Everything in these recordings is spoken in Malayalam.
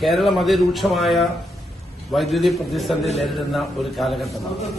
കേരളം അതിരൂക്ഷമായ വൈദ്യുതി പ്രതിസന്ധി നേരിടുന്ന ഒരു കാലഘട്ടമാണ്.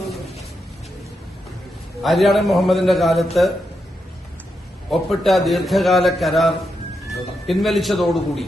ആര്യാടൻ മുഹമ്മദിന്റെ കാലത്ത് ഒപ്പിട്ട ദീർഘകാല കരാർ പിൻവലിച്ചതോടുകൂടി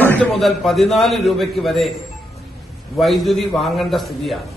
പത്ത് മുതൽ പതിനാല് രൂപയ്ക്ക് വരെ വൈദ്യുതി വാങ്ങേണ്ട സ്ഥിതിയാണ്.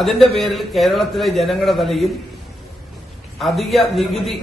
അതിന്റെ പേരിൽ കേരളത്തിലെ ജനങ്ങളുടെ തലയിൽ അധിക നികുതി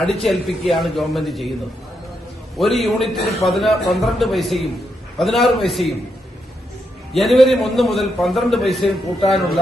അടിച്ചേൽപ്പിക്കുകയാണ് ഗവൺമെന്റ് ചെയ്യുന്നത്. ഒരു യൂണിറ്റിന് പന്ത്രണ്ട് പൈസയും പതിനാറ് പൈസയും ജനുവരി ഒന്ന് മുതൽ പന്ത്രണ്ട് പൈസയും കൂട്ടാനുള്ള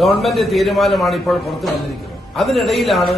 ഗവൺമെന്റ് തീരുമാനമാണ് ഇപ്പോൾ പുറത്തു വന്നിരിക്കുന്നത്. അതിനിടയിലാണ്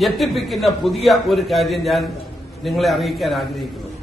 ഞെട്ടിപ്പിക്കുന്ന പുതിയ ഒരു കാര്യം ഞാൻ നിങ്ങളെ അറിയിക്കാൻ ആഗ്രഹിക്കുന്നത്.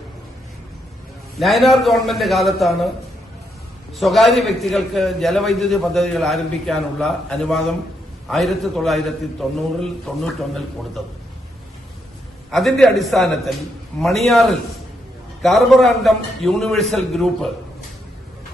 നയനാർ ഗവൺമെന്റ് കാലത്താണ് സ്വകാര്യ വ്യക്തികൾക്ക് ജലവൈദ്യുതി പദ്ധതികൾ ആരംഭിക്കാനുള്ള അനുവാദം ആയിരത്തി തൊള്ളായിരത്തി തൊണ്ണൂറിൽ തൊണ്ണൂറ്റൊന്നിൽ കൊടുത്തത്. അതിന്റെ അടിസ്ഥാനത്തിൽ മണിയാറിൽ കാർബറാണ്ടം യൂണിവേഴ്സൽ ഗ്രൂപ്പ്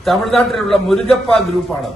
തമിഴ്നാട്ടിലുള്ള മുരുകപ്പ ഗ്രൂപ്പാണ്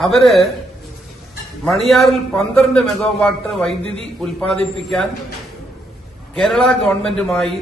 അവർ മണിയാറിൽ പന്ത്രണ്ട് മെഗാവാട്ട് വൈദ്യുതി ഉൽപ്പാദിപ്പിക്കാൻ കേരള ഗവൺമെന്റുമായി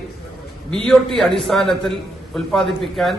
ബി ഒ ടി അടിസ്ഥാനത്തിൽ ഉൽപ്പാദിപ്പിക്കാൻ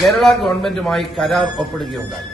കേരള ഗവൺമെന്റുമായി കരാർ ഒപ്പിടുകയുണ്ടായി.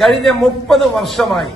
കഴിഞ്ഞ മുപ്പത് വർഷമായി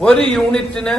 ഒരു യൂണിറ്റിന്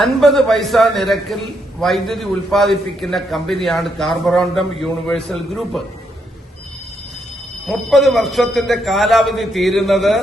അൻപത് പൈസ നിരക്കിൽ വൈദ്യുതി ഉൽപ്പാദിപ്പിക്കുന്ന കമ്പനിയാണ് കാർബറോണ്ടം യൂണിവേഴ്സൽ ഗ്രൂപ്പ്. മുപ്പത് വർഷത്തിന്റെ കാലാവധി തീരുന്നത്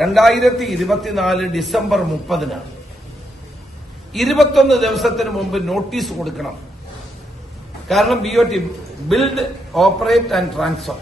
രണ്ടായിരത്തി ഇരുപത്തിനാല് ഡിസംബർ മുപ്പതിനാണ്. ഇരുപത്തൊന്ന് ദിവസത്തിന് മുമ്പ് നോട്ടീസ് കൊടുക്കണം. കാരണം B O T build operate and transfer.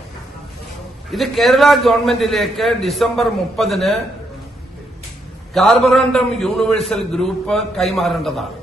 ഇത് കേരള ഗവൺമെന്റിലേക്ക് ഡിസംബർ മുപ്പതിന് കാർബറണ്ടം യൂണിവേഴ്സൽ ഗ്രൂപ്പ് കൈമാറേണ്ടതാണ്.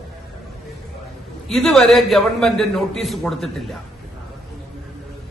ഇതുവരെ ഗവൺമെന്റ് നോട്ടീസ് കൊടുത്തിട്ടില്ല.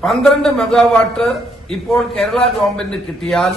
പന്ത്രണ്ട് മെഗാവാട്ട് ഇപ്പോൾ കേരള ഗവൺമെന്റിന് കിട്ടിയാൽ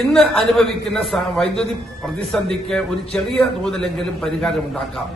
ഇന്ന് അനുഭവിക്കുന്ന വൈദ്യുതി പ്രതിസന്ധിക്ക് ഒരു ചെറിയ തോതിലെങ്കിലും പരിഹാരമുണ്ടാക്കാം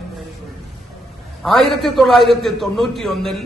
ആയിരത്തി തൊള്ളായിരത്തി തൊണ്ണൂറ്റിയൊന്നിൽ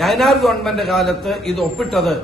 നയനാർ ഗവൺമെന്റ് കാലത്ത് ഇത് ഒപ്പിട്ടത്.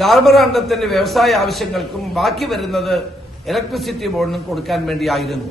കാർബറാണ്ടത്തിന്റെ വ്യവസായ ആവശ്യങ്ങൾക്കും ബാക്കി വരുന്നത് ഇലക്ട്രിസിറ്റി ബോർഡിനും കൊടുക്കാൻ വേണ്ടിയായിരുന്നു.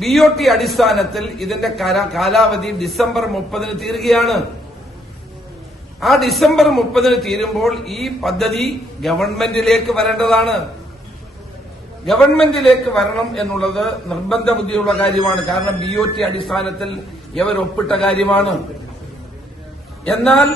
ബി ഒ ടി അടിസ്ഥാനത്തിൽ ഇതിന്റെ കാലാവധി ഡിസംബർ മുപ്പതിന് തീരുകയാണ്. ആ ഡിസംബർ മുപ്പതിന് തീരുമ്പോൾ ഈ പദ്ധതി ഗവൺമെന്റിലേക്ക് വരേണ്ടതാണ്. ഗവൺമെന്റിലേക്ക് വരണം എന്നുള്ളത് നിർബന്ധ ബുദ്ധിയുള്ള കാര്യമാണ്. കാരണം ബി ഒ ടി അടിസ്ഥാനത്തിൽ ഇവർ ഒപ്പിട്ട കാര്യമാണ്. എന്നാൽ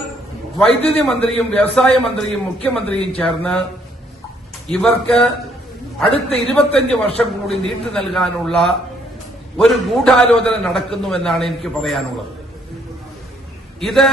വൈദ്യുതി മന്ത്രിയും വ്യവസായ മന്ത്രിയും മുഖ്യമന്ത്രിയും ചേർന്ന് ഇവർക്ക് അടുത്ത ഇരുപത്തഞ്ച് വർഷം കൂടി നീട്ടി നൽകാനുള്ള ഒരു ഗൂഢാലോചന നടക്കുന്നുവെന്നാണ് എനിക്ക് പറയാനുള്ളത്. ഇത്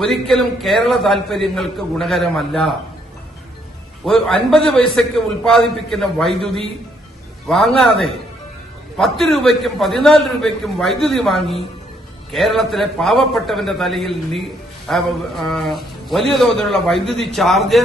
ഒരിക്കലും കേരള താൽപര്യങ്ങൾക്ക് ഗുണകരമല്ല. അൻപത് പൈസയ്ക്ക് ഉൽപ്പാദിപ്പിക്കുന്ന വൈദ്യുതി വാങ്ങാതെ പത്ത് രൂപയ്ക്കും പതിനാല് രൂപയ്ക്കും വൈദ്യുതി വാങ്ങി കേരളത്തിലെ പാവപ്പെട്ടവന്റെ തലയിൽ വലിയ തോതിലുള്ള വൈദ്യുതി ചാർജ്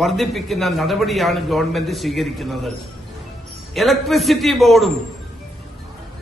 വർദ്ധിപ്പിക്കുന്ന നടപടിയാണ് ഗവൺമെന്റ് സ്വീകരിക്കുന്നത്. ഇലക്ട്രിസിറ്റി ബോർഡും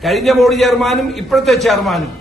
കഴിഞ്ഞ ബോർഡ് ചെയർമാനും ഇപ്പോഴത്തെ ചെയർമാനും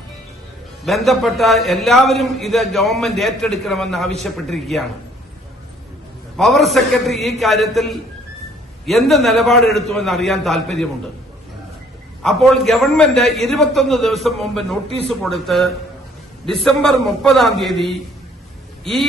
ബന്ധപ്പെട്ട എല്ലാവരും ഇത് ഗവൺമെന്റ് ഏറ്റെടുക്കണമെന്ന് ആവശ്യപ്പെട്ടിരിക്കുകയാണ്. പവർ സെക്രട്ടറി ഈ കാര്യത്തിൽ എന്ത് നിലപാടെടുത്തുവെന്ന് അറിയാൻ താൽപര്യമുണ്ട് അപ്പോൾ ഗവൺമെന്റ് ഇരുപത്തൊന്ന് ദിവസം മുമ്പ് നോട്ടീസ് കൊടുത്ത് ഡിസംബർ മുപ്പതാം തീയതി ഈ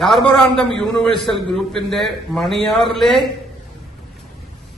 കാർബറാണ്ടം യൂണിവേഴ്സൽ ഗ്രൂപ്പിന്റെ മണിയാറിലെ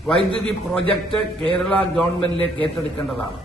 വൈദ്യുതി പ്രോജക്ട് കേരള ഗവൺമെന്റിലേക്ക് ഏറ്റെടുക്കേണ്ടതാണ്.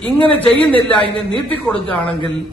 ഇങ്ങനെ ചെയ്യുന്നില്ല ഇനി നീട്ടിക്കൊടുക്കുകയാണെങ്കിൽ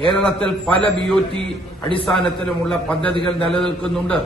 കേരളത്തിൽ പല ബി ഒ ടി അടിസ്ഥാനത്തിലുമുള്ള പദ്ധതികൾ നിലനിൽക്കുന്നുണ്ട്.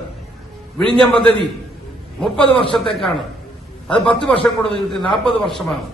വിഴിഞ്ഞം പദ്ധതി മുപ്പത് വർഷത്തേക്കാണ്. അത് പത്ത് വർഷം കൂടെ നീട്ടി നാൽപ്പത് വർഷമാണ്.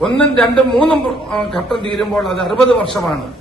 ഒന്നും രണ്ടും മൂന്നും ഘട്ടം തീരുമ്പോൾ അത് അറുപത് വർഷമാണ്.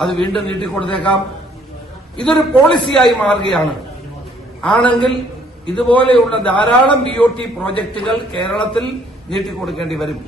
അത് വീണ്ടും നീട്ടിക്കൊടുത്തേക്കാം. ഇതൊരു പോളിസിയായി മാറുകയാണ്. ആണെങ്കിൽ ഇതുപോലെയുള്ള ധാരാളം ബി ഒ ടി പ്രോജക്ടുകൾ കേരളത്തിൽ നീട്ടിക്കൊടുക്കേണ്ടി വരും.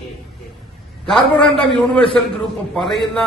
കാർബറണ്ടം യൂണിവേഴ്സൽ ഗ്രൂപ്പ് പറയുന്ന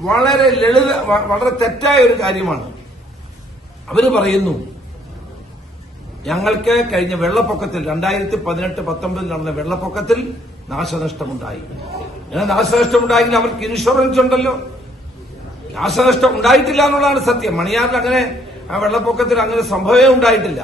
വളരെ ലളിത വളരെ തെറ്റായ ഒരു കാര്യമാണ്. അവർ പറയുന്നു ഞങ്ങൾക്ക് കഴിഞ്ഞ വെള്ളപ്പൊക്കത്തിൽ രണ്ടായിരത്തി പതിനെട്ട് പത്തൊമ്പതിൽ നടന്ന വെള്ളപ്പൊക്കത്തിൽ നാശനഷ്ടമുണ്ടായി. നാശനഷ്ടമുണ്ടായെങ്കിൽ അവർക്ക് ഇൻഷുറൻസ് ഉണ്ടല്ലോ. നാശനഷ്ടം ഉണ്ടായിട്ടില്ല എന്നുള്ളതാണ് സത്യം. മണിയാറിൽ അങ്ങനെ ആ വെള്ളപ്പൊക്കത്തിൽ അങ്ങനെ സംഭവമേ ഉണ്ടായിട്ടില്ല.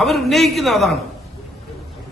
അവർ ഉന്നയിക്കുന്ന അതാണ്.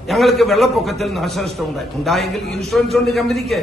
ഞങ്ങൾക്ക് വെള്ളപ്പൊക്കത്തിൽ നാശനഷ്ടം ഉണ്ടായി. ഉണ്ടായെങ്കിൽ ഇൻഷുറൻസ് ഉണ്ട് കമ്പനിക്ക്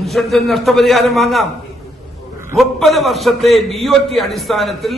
ഇൻഷുറൻസിന് നഷ്ടപരിഹാരം വാങ്ങാം. മുപ്പത് വർഷത്തെ ബി ഒ ടി അടിസ്ഥാനത്തിൽ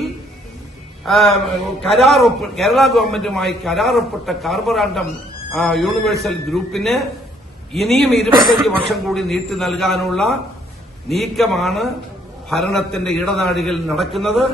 കരാറൊപ്പ് കേരള ഗവൺമെന്റുമായി കരാറൊപ്പിട്ട കാർബറാണ്ടം യൂണിവേഴ്സൽ ഗ്രൂപ്പിന് ഇനിയും ഇരുപത്തഞ്ച് വർഷം കൂടി നീട്ടി നൽകാനുള്ള നീക്കമാണ് ഭരണത്തിന്റെ ഇടനാടികളിൽ നടക്കുന്നത്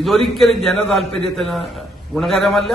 ഇതൊരിക്കലും ജനതാൽപര്യത്തിന് ഗുണകരമല്ല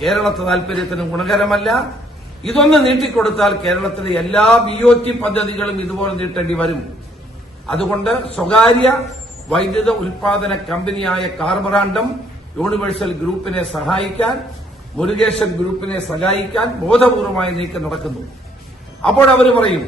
കേരളത്തെ താൽപര്യത്തിന് ഗുണകരമല്ല. ഇതൊന്ന് നീട്ടിക്കൊടുത്താൽ കേരളത്തിലെ എല്ലാ ബി ഒ ടി പദ്ധതികളും ഇതുപോലെ നീട്ടേണ്ടി വരും. അതുകൊണ്ട് സ്വകാര്യ വൈദ്യുത ഉൽപാദന കമ്പനിയായ കാർബറാണ്ടം യൂണിവേഴ്സൽ ഗ്രൂപ്പിനെ സഹായിക്കാൻ മുരുകേശൻ ഗ്രൂപ്പിനെ സഹായിക്കാൻ ബോധപൂർവമായ നീക്കം നടക്കുന്നു. അപ്പോൾ അവർ പറയും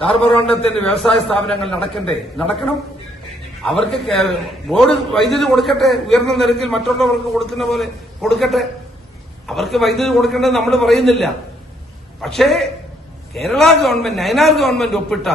കാർബറാണ്ടത്തിന്റെ വ്യവസായ സ്ഥാപനങ്ങൾ നടക്കണ്ടേ? നടക്കണം. അവർക്ക് ബോർഡ് വൈദ്യുതി കൊടുക്കട്ടെ ഉയർന്ന നിരക്കിൽ മറ്റുള്ളവർക്ക് കൊടുക്കുന്ന പോലെ കൊടുക്കട്ടെ. അവർക്ക് വൈദ്യുതി കൊടുക്കേണ്ടത് നമ്മൾ പറയുന്നില്ല. പക്ഷേ കേരള ഗവൺമെന്റ് നയനാർ ഗവൺമെന്റ് ഒപ്പിട്ട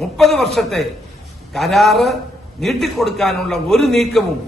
മുപ്പത് വർഷത്തെ കരാറ് നീട്ടിക്കൊടുക്കാനുള്ള ഒരു നീക്കവും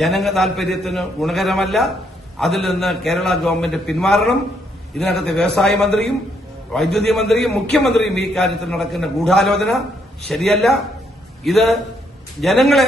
ജനങ്ങ താൽപര്യത്തിന് ഗുണകരമല്ല. അതിൽ നിന്ന് കേരള ഗവൺമെന്റ് പിന്മാറണം. ഇതിനകത്ത് വ്യവസായ മന്ത്രിയും വൈദ്യുതി മന്ത്രിയും മുഖ്യമന്ത്രിയും ഈ കാര്യത്തിൽ നടക്കുന്ന ഗൂഢാലോചന ശരിയല്ല. ഇത് ജനങ്ങളെ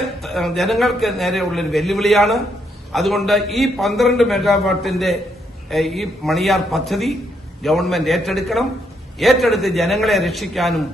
ജനങ്ങൾക്ക് നേരെയുള്ളൊരു വെല്ലുവിളിയാണ്. അതുകൊണ്ട് ഈ പന്ത്രണ്ട് മെഗാവാട്ടിന്റെ ഈ മണിയാർ പദ്ധതി ഗവൺമെന്റ് ഏറ്റെടുക്കണം. ഏറ്റെടുത്ത് ജനങ്ങളെ രക്ഷിക്കാനും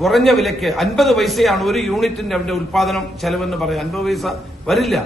കുറഞ്ഞ വിലയ്ക്ക് അൻപത് പൈസയാണ് ഒരു യൂണിറ്റിന്റെ അവന്റെ ഉൽപാദനം ചെലവെന്ന് പറയും. അൻപത് പൈസ വരില്ല.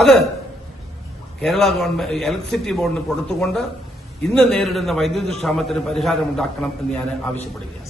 അത് കേരള ഗവൺമെന്റ് ഇലക്ട്രിസിറ്റി ബോർഡിന് കൊടുത്തുകൊണ്ട് ഇന്ന് നേരിടുന്ന വൈദ്യുതി ക്ഷാമത്തിന് പരിഹാരം ഉണ്ടാക്കണം എന്ന് ഞാൻ ആവശ്യപ്പെടുകയാണ്.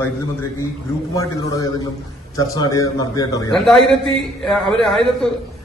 വൈദ്യുതി മന്ത്രിക്ക് ഈ ഗ്രൂപ്പുമായിട്ട് ഇതിനോട് ഏതെങ്കിലും ചർച്ച നടത്തിയ- നടത്തിയായിട്ട് അറിയാം. രണ്ടായിരത്തി അവർ ആയിരത്തി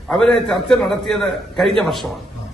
അവരെ ചർച്ച നടത്തിയത് കഴിഞ്ഞ വർഷമാണ്.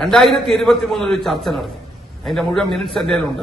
രണ്ടായിരത്തി ഇരുപത്തി മൂന്നിൽ ഒരു ചർച്ച നടത്തി അതിന്റെ മുഴുവൻ മിനിറ്റ്സ് എന്റെ കയ്യിലുണ്ട്.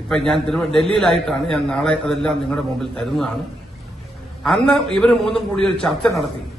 ഇപ്പൊ ഞാൻ ഡൽഹിയിലായിട്ടാണ് ഞാൻ നാളെ അതെല്ലാം നിങ്ങളുടെ മുമ്പിൽ തരുന്നതാണ്. അന്ന് ഇവർ മൂന്നും കൂടി ഒരു ചർച്ച നടത്തി.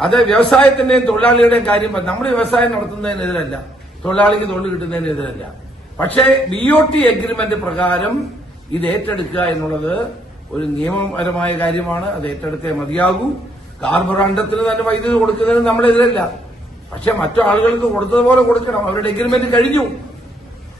അത് വ്യവസായത്തിന്റെയും തൊഴിലാളിയുടെയും കാര്യം നമ്മുടെ നമ്മൾ വ്യവസായം നടത്തുന്നതിനെതിരല്ല. തൊഴിലാളിക്ക് തൊഴിൽ കിട്ടുന്നതിനെതിരല്ല. പക്ഷേ ബി ഒ ടി അഗ്രിമെന്റ് പ്രകാരം ഇത് ഏറ്റെടുക്കുക എന്നുള്ളത് ഒരു നിയമപരമായ കാര്യമാണ് അത് ഏറ്റെടുത്തേ മതിയാകൂ. കാർബറാണ്ടത്തിന് തന്നെ വൈദ്യുതി കൊടുക്കുന്നതിന് നമ്മളെതിരല്ല. പക്ഷെ മറ്റു ആളുകൾക്ക് കൊടുത്തതുപോലെ കൊടുക്കണം. അവരുടെ എഗ്രിമെന്റ് കഴിഞ്ഞു.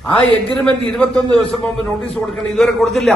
ആ എഗ്രിമെന്റ് ഇരുപത്തൊന്ന് ദിവസം മുമ്പ് നോട്ടീസ് കൊടുക്കേണ്ടത് ഇതുവരെ കൊടുത്തില്ല.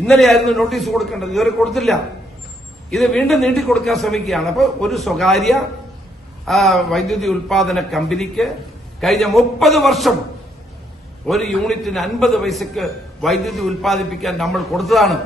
ഇന്നലെയായിരുന്നു നോട്ടീസ് കൊടുക്കേണ്ടത്. ഇതുവരെ കൊടുത്തില്ല. ഇത് വീണ്ടും നീട്ടിക്കൊടുക്കാൻ ശ്രമിക്കുകയാണ്. അപ്പോൾ ഒരു സ്വകാര്യ വൈദ്യുതി ഉൽപാദന കമ്പനിക്ക് കഴിഞ്ഞ മുപ്പത് വർഷം ഒരു യൂണിറ്റിന് അൻപത് പൈസക്ക് വൈദ്യുതി ഉൽപ്പാദിപ്പിക്കാൻ നമ്മൾ കൊടുത്തതാണ്.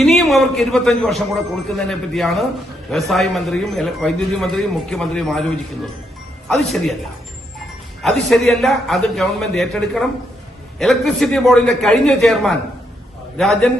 ഇനിയും അവർക്ക് ഇരുപത്തഞ്ച് വർഷം കൂടെ കൊടുക്കുന്നതിനെ പറ്റിയാണ് വ്യവസായ മന്ത്രിയും വൈദ്യുതി മന്ത്രിയും മുഖ്യമന്ത്രിയും ആലോചിക്കുന്നത്. അത് ശരിയല്ല. അത് ശരിയല്ല. അത് ഗവൺമെന്റ് ഏറ്റെടുക്കണം. ഇലക്ട്രിസിറ്റി ബോർഡിന്റെ കഴിഞ്ഞ ചെയർമാൻ രാജൻ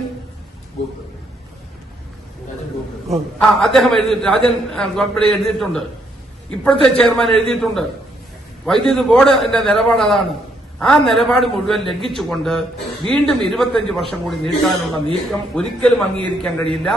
ആ അദ്ദേഹം എഴുതി രാജൻ ഗോപ്പിടെ എഴുതിയിട്ടുണ്ട്. ഇപ്പോഴത്തെ ചെയർമാൻ എഴുതിയിട്ടുണ്ട്. വൈദ്യുതി ബോർഡിന്റെ നിലപാട് അതാണ്. ആ നിലപാട് മുഴുവൻ ലംഘിച്ചുകൊണ്ട് വീണ്ടും ഇരുപത്തഞ്ച് വർഷം കൂടി നീട്ടാനുള്ള നീക്കം ഒരിക്കലും അംഗീകരിക്കാൻ കഴിയില്ല.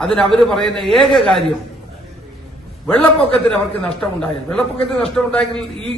അതിനവർ പറയുന്ന ഏക കാര്യം വെള്ളപ്പൊക്കത്തിന് അവർക്ക് നഷ്ടമുണ്ടായത് വെള്ളപ്പൊക്കത്തിന് നഷ്ടമുണ്ടായെങ്കിൽ ഈ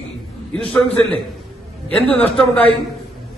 ഇൻഷുറൻസ് ഇല്ലേ? എന്ത് നഷ്ടമുണ്ടായി?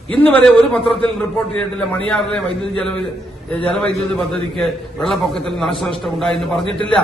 ഇന്ന് വരെ ഒരു പത്രത്തിൽ റിപ്പോർട്ട് ചെയ്തിട്ടില്ല. മണിയാറിലെ വൈദ്യുതി ജല ജലവൈദ്യുതി പദ്ധതിക്ക് വെള്ളപ്പൊക്കത്തിൽ നാശനഷ്ടം ഉണ്ടായെന്ന് പറഞ്ഞിട്ടില്ല.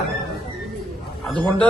അതുകൊണ്ട്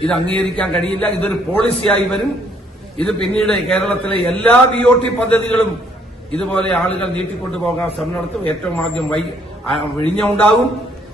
ഇത് അംഗീകരിക്കാൻ കഴിയില്ല. ഇതൊരു പോളിസിയായി വരും. ഇത് പിന്നീട് കേരളത്തിലെ എല്ലാ ബി ഒ ടി പദ്ധതികളും ഇതുപോലെ ആളുകൾ നീട്ടിക്കൊണ്ടുപോകാൻ ശ്രമം നടത്തും. ഏറ്റവും ആദ്യം വൈ ആ, വിഴിഞ്ഞ ഉണ്ടാകും.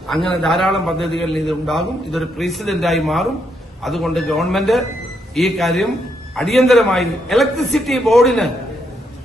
അങ്ങനെ ധാരാളം പദ്ധതികളിൽ ഇത് ഉണ്ടാകും. ഇതൊരു പ്രസിഡന്റായി മാറും. അതുകൊണ്ട് ഗവൺമെന്റ് ഈ കാര്യം അടിയന്തരമായി ഇലക്ട്രിസിറ്റി ബോർഡിന്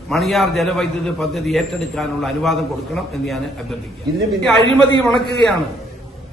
മണിയാർ ജലവൈദ്യുതി പദ്ധതി ഏറ്റെടുക്കാനുള്ള അനുവാദം കൊടുക്കണം എന്ന് ഞാൻ അഭ്യർത്ഥിക്കുക ഇതിന്റെ അഴിമതി മണക്കുകയാണ്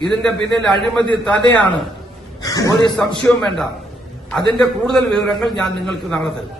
ഇതിന്റെ പിന്നിൽ അഴിമതി തന്നെയാണ്. ഒരു സംശയവും വേണ്ട. അതിന്റെ കൂടുതൽ വിവരങ്ങൾ ഞാൻ നിങ്ങൾക്ക് നാളെ തരും.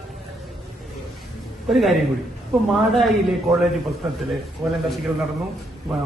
ഒരു കാര്യം കൂടി. ഇപ്പൊ മാടായിലെ കോളേജ് പ്രശ്നത്തിൽ കത്തിക്കൽ നടന്നു.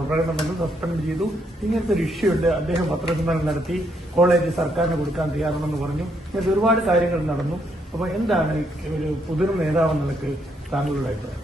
പ്രകടനം സസ്പെൻഡ് ചെയ്തു. ഇങ്ങനത്തെ ഒരു ഇഷ്യൂ ഉണ്ട്. അദ്ദേഹം പത്രസമ്മേളനം നടത്തി. കോളേജ് സർക്കാരിന് കൊടുക്കാൻ തയ്യാറാണെന്ന് പറഞ്ഞു. ഇങ്ങനത്തെ ഒരുപാട് കാര്യങ്ങൾ നടന്നു. അപ്പൊ എന്താണ് ഒരു പുതിയ നേതാവ് നിലയ്ക്ക് താങ്കളുടെ അഭിപ്രായം?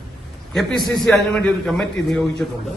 കെ പി സി സി അതിനുവേണ്ടി ഒരു കമ്മിറ്റി നിയോഗിച്ചിട്ടുണ്ട്.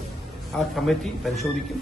ആ കമ്മിറ്റി പരിശോധിക്കും.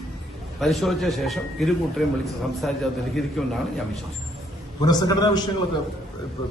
പരിശോധിച്ച ശേഷം ഇരു കൂട്ടരെയും വിളിച്ച് സംസാരിച്ച് അത് നൽകിയിരിക്കുമെന്നാണ് ഞാൻ വിശ്വസിക്കുന്നത്. പുനഃസംഘടനാ വിഷയങ്ങളൊക്കെ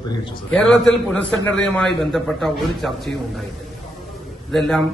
പരിഹരിച്ചു കേരളത്തിൽ പുനഃസംഘടനയുമായി ബന്ധപ്പെട്ട ഒരു ചർച്ചയും ഉണ്ടായിട്ടില്ല. ഇതെല്ലാം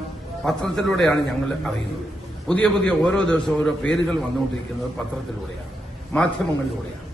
പത്രത്തിലൂടെയാണ് ഞങ്ങൾ അറിയുന്നത്. പുതിയ പുതിയ ഓരോ ദിവസവും ഓരോ പേരുകൾ വന്നുകൊണ്ടിരിക്കുന്നത് പത്രത്തിലൂടെയാണ് മാധ്യമങ്ങളിലൂടെയാണ്.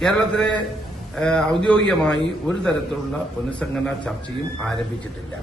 കേരളത്തിലെ ഔദ്യോഗികമായി ഒരു തരത്തിലുള്ള പുനഃസംഘടനാ ചർച്ചയും ആരംഭിച്ചിട്ടില്ല.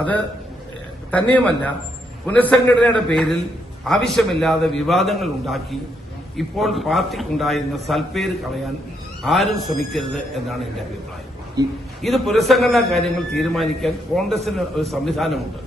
അത് തന്നെയുമല്ല പുനഃസംഘടനയുടെ പേരിൽ ആവശ്യമില്ലാതെ വിവാദങ്ങൾ ഉണ്ടാക്കി ഇപ്പോൾ പാർട്ടിക്കുണ്ടായിരുന്ന സൽപ്പേര് കളയാൻ ആരും ശ്രമിക്കരുത് എന്നാണ് എന്റെ അഭിപ്രായം. ഇത് പുനഃസംഘടനാ കാര്യങ്ങൾ തീരുമാനിക്കാൻ കോൺഗ്രസിന് ഒരു സംവിധാനമുണ്ട്.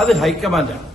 അത് ഹൈക്കമാൻഡാണ്.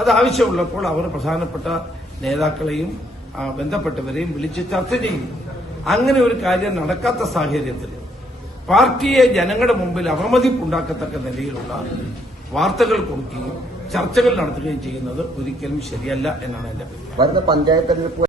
അത് ആവശ്യമുള്ളപ്പോൾ അവർ പ്രധാനപ്പെട്ട നേതാക്കളെയും ബന്ധപ്പെട്ടവരെയും വിളിച്ച് ചർച്ച ചെയ്യും. അങ്ങനെ ഒരു കാര്യം നടക്കാത്ത സാഹചര്യത്തിൽ പാർട്ടിയെ ജനങ്ങളുടെ മുമ്പിൽ അവമതിപ്പുണ്ടാക്കത്തക്ക നിലയിലുള്ള വാർത്തകൾ കൊടുക്കുകയും ചർച്ചകൾ നടത്തുകയും ചെയ്യുന്നത് ഒരിക്കലും ശരിയല്ല എന്നാണ് എന്റെ അഭിപ്രായം.